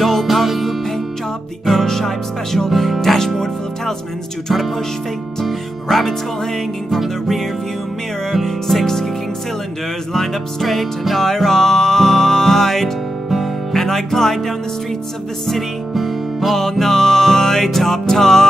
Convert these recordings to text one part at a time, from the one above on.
dole Hollywood paint job, the Earl Scheib special, dashboard full of talismans to try to push fate. Rabbit skull hanging from the rearview mirror, six kicking cylinders lined up straight, and I ride. And I glide down the streets of the city all night, top top.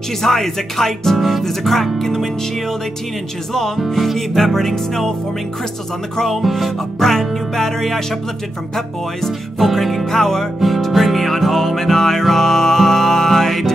She's high as a kite. There's a crack in the windshield 18 inches long. Evaporating snow forming crystals on the chrome. A brand new battery I shoplifted from Pep Boys. Full cranking power to bring me on home. And I ride.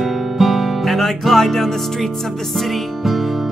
And I glide down the streets of the city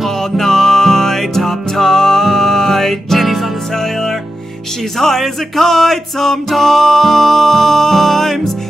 all night uptight. Jenny's on the cellular. She's high as a kite sometimes.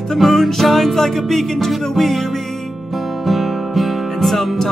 The moon shines like a beacon to the weary. Sometimes,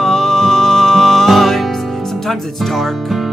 sometimes it's dark.